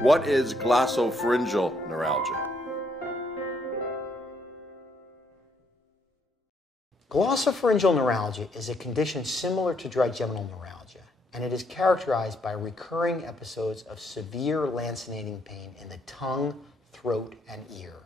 What is glossopharyngeal neuralgia? Glossopharyngeal neuralgia is a condition similar to trigeminal neuralgia, and it is characterized by recurring episodes of severe lancinating pain in the tongue, throat, and ear.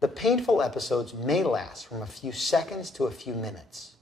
The painful episodes may last from a few seconds to a few minutes.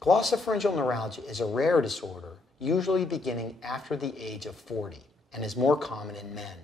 Glossopharyngeal neuralgia is a rare disorder, usually beginning after the age of 40, and is more common in men.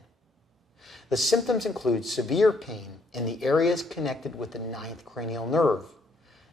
The symptoms include severe pain in the areas connected with the ninth cranial nerve,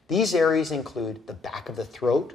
these areas include the back of the throat,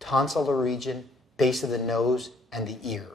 tonsillar region, base of the nose, and the ear.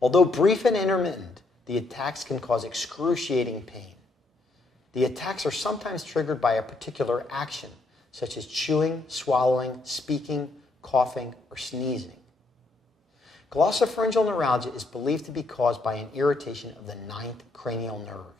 Although brief and intermittent, the attacks can cause excruciating pain. The attacks are sometimes triggered by a particular action, such as chewing, swallowing, speaking, coughing, or sneezing. Glossopharyngeal neuralgia is believed to be caused by an irritation of the ninth cranial nerve.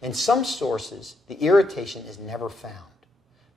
In some sources, the irritation is never found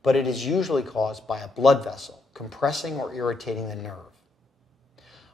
but it is usually caused by a blood vessel compressing or irritating the nerve.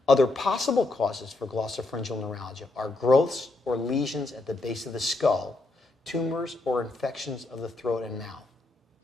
Other possible causes for glossopharyngeal neuralgia are growths or lesions at the base of the skull, tumors or infections of the throat and mouth.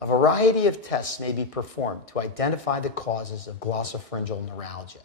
A variety of tests may be performed to identify the causes of glossopharyngeal neuralgia.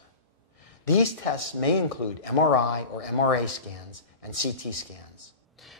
These tests may include MRI or MRA scans and CT scans.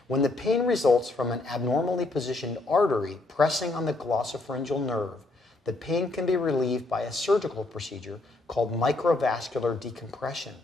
When the pain results from an abnormally positioned artery pressing on the glossopharyngeal nerve, the pain can be relieved by a surgical procedure called microvascular decompression.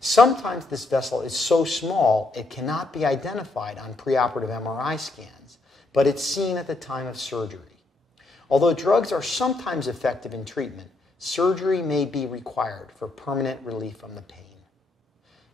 Sometimes this vessel is so small it cannot be identified on preoperative MRI scans, but it's seen at the time of surgery. Although drugs are sometimes effective in treatment, surgery may be required for permanent relief from the pain.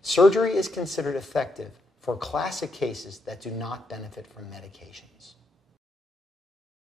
Surgery is considered effective for classic cases that do not benefit from medications.